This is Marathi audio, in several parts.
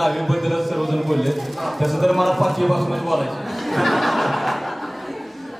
दहावीबद्दलच सर्वजण बोलले तसं तर मला पाचवीपासूनच बोलायचे.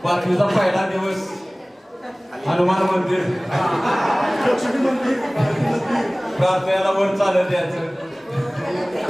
पाचवीचा पहिला दिवस हनुमान मंदिर. प्रार्थनेला वर चालत यायचं.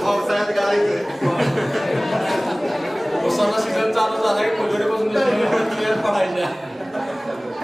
पावसाळ्यात उसाचा सीझन चालू झाला की कोजडीपासून क्लिअर पडायच्या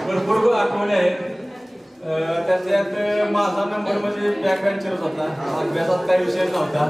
भरपूर आठवणी आहेत. त्याच्यात माझा नंबर म्हणजे बॅक बेंचरच होता. अभ्यासात काही विषय नव्हता.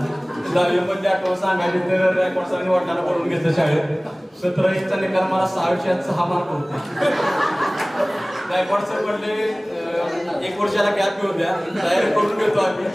दहावीमध्ये आठवण सांगायची तर रेकॉर्ड वाटणारा करून घेतलं शाळेत. सतरा इंचा निकाल मला सहा विषयात सहा मार्क होते. गायकवाड सर म्हणले एक वर्षाला गॅप घेऊन द्या. तयारी करून घेतो आम्ही.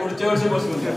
पुढच्या वर्षी बसून. द्या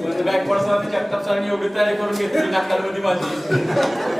म्हणजे गायकवाड सरांनी जगताप सरांनी एवढी तयारी करून घेतली नाकालमध्ये माझी.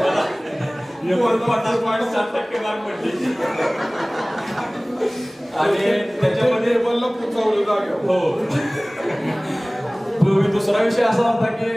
मला एकोणपन्नास पॉईंट सात टक्के मार्क पडले. आणि त्याच्यामध्ये टेबलला पुचवलं जागेवर. हो. पूर्वी दुसरा विषय असा होता की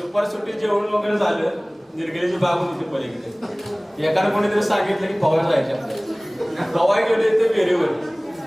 दुपार सुट्टी जेवण वगैरे झालं निर्गिरीची बाग होती पलीकडे. एकाने कोणीतरी सांगितलं की पवाय जायच्या पवाय गेले ते वेरेवर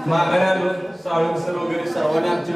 माघारी आलो साळुंग सर वगैरे सर्वांनी आमची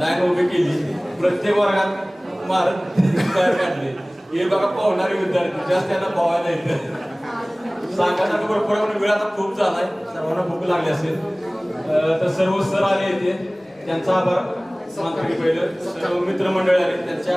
लाईन उभी केली. प्रत्येक वर्गात मारत काढले. हे बघा पावणारे विद्यार्थी जास्त त्यांना पवायला येतं सांगायला पण वेळ आता खूप झालाय. सर्वांना भूक लागली असेल. तर सर्व सर आले इथे. त्यांचा आभार. मानतो पहिलं. सर्व मित्रमंडळी आले. त्यांच्या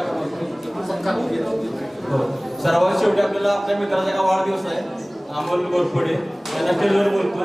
हो. सर्वात शेवटी आपल्याला आपल्या मित्राचा एका वाढदिवस आहे. अमोल गोरपडे त्यांना टेजवर बोलतो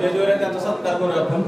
टेजवर आहे. त्यांचा सत्कार करूया आपण.